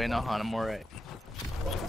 win a Han, I'm alright.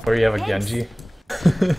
Or you have a Genji. I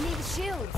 need shields.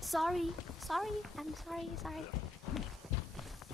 Sorry, sorry, I'm sorry, sorry.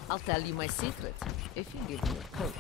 I'll tell you my secret if you give me a coat.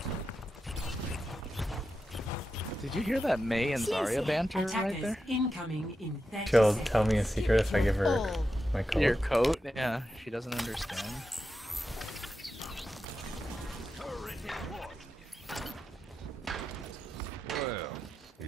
Did you hear that Mei and Zarya banter right Attackers there? incoming in She'll seconds. tell me a secret if I give her Oh, my code. Your coat? Yeah, she doesn't understand.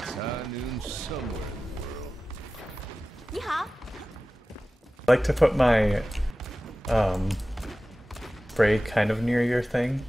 It's high noon somewhere in the world. I like to put my um, spray kind of near your thing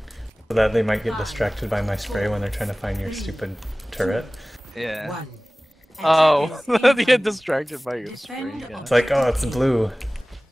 so that they might get distracted by my spray when they're trying to find your stupid turret. Yeah. Oh, they get distracted by your spray. Yeah. It's like, oh, it's blue.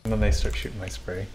And then they start shooting my spray.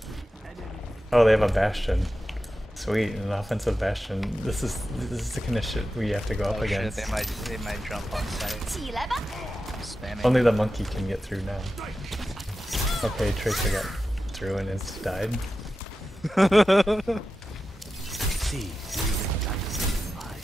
Oh, they have a bastion. Sweet, an offensive bastion. This is this is the kind of shit we have to go oh, up against. Shit, they might they might jump on site. Only the monkey can get through now. Okay, Tracer got through and it's died.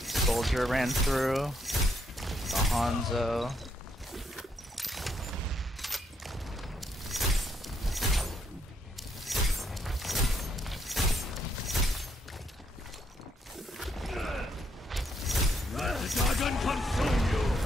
Soldier ran through. The Hanzo.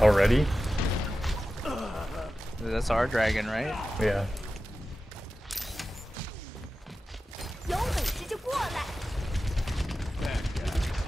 Already? That's our dragon, right? Yeah.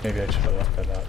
Maybe I should have left that out.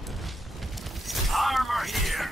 Armor here.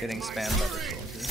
Getting spammed by the soldier.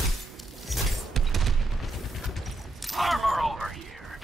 Armor over here.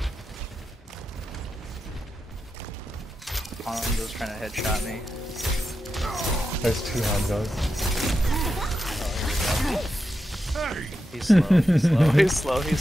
Palm trying to headshot me. Oh. There's two Hanzos. He's slow, he's slow, he's slow, he's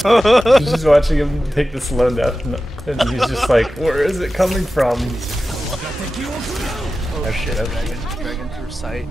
slow. He's just watching him take the slow death, and and he's just like, where is it coming from? Oh shit, dragon, dragon through sight.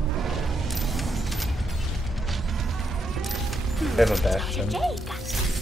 They have a bastion. 这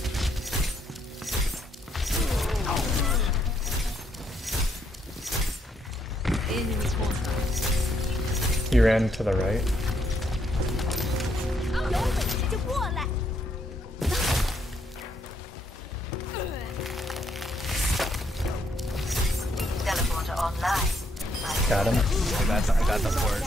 He ran to the right. Got him. I got the, I got the port.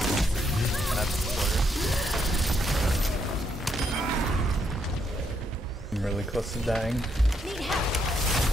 I'm really close to dying.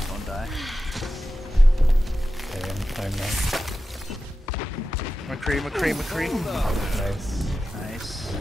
Don't die. Okay, I'm fine now. McCree, McCree, oh, McCree. Nice. Nice.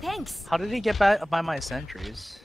Thanks. How did he get back by my sentries?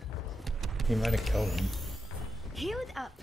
He might have killed him. Healed up.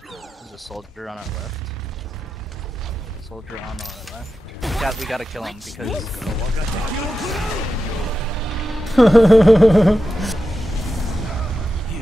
There's a soldier on our left. Soldier on our left. We got, we gotta kill him because.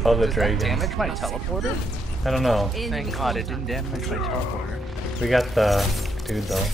Oh, the Does that dragon. damage my teleporter? I don't know. Thank God it didn't damage my teleporter. We got the dude though.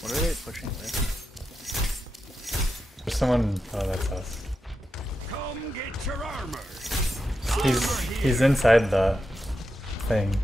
What are they pushing with? There's someone. Oh, that's us. Come get your armor. He's he's inside the thing.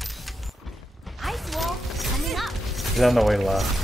Ice wall coming up. He's on the way left.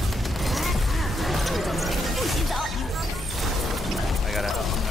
I gotta help. I'm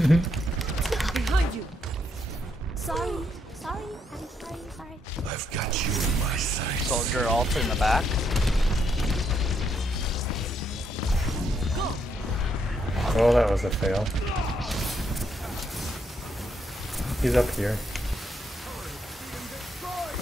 gonna help. Sorry, sorry, I'm sorry, sorry. I've got you in my sight. Soldier ult in the back. Oh, that was a fail. He's up here.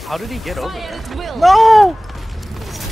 How did he get over there? No!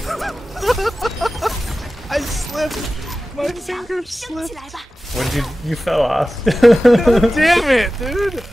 I slipped. My fingers slipped. When did you, you fell off? Damn it, dude!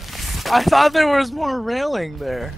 I thought there was more railing there.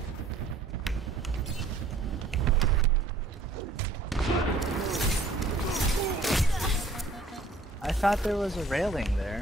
I thought there was a railing there.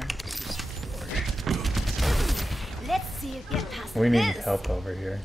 Let's see it get past we need this. help over here.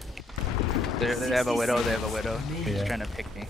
They, they have a widow, they have a widow. He's trying to pick me.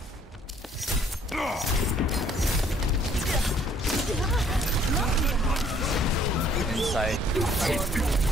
Inside.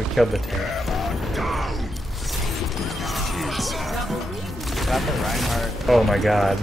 We killed the tank. Oh my god.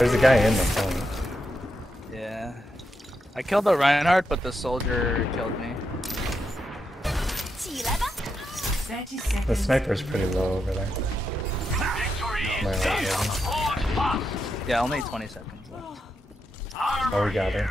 There's a guy in the. Yeah. I killed the Reinhardt, but the soldier killed me. The sniper's pretty low over there. Yeah, only 20 seconds left. Oh, we got her.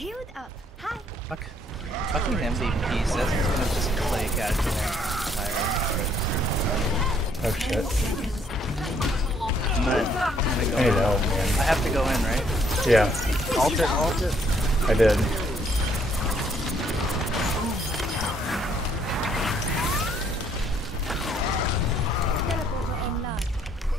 Healed up. Hi. Fuck. Fucking MVP says he's gonna just play casual. Oh shit. I'm gonna, I'm gonna go I need in. help, I have to go in, right? Yeah, Ult it, ult it. I did.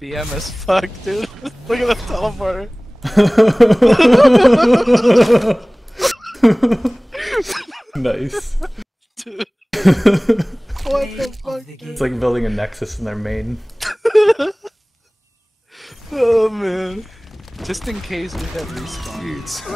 BM as fuck, dude. Look at the teleporter. nice. What the fuck? It's like building a nexus in their main. Oh man. Just in case we have respawn. It's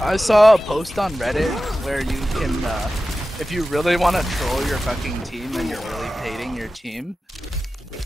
I saw a post on Reddit where you can, uh, if you really want to troll your fucking team and you're really hating your team,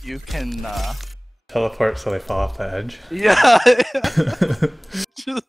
you can, uh, Teleport so they fall off the edge. yeah. Just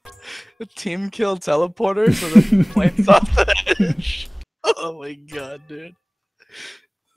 a team kill teleporter so that it flames off the edge. Oh my god, dude.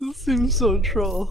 This seems so troll.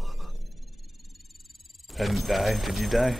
I didn't die. Did you die?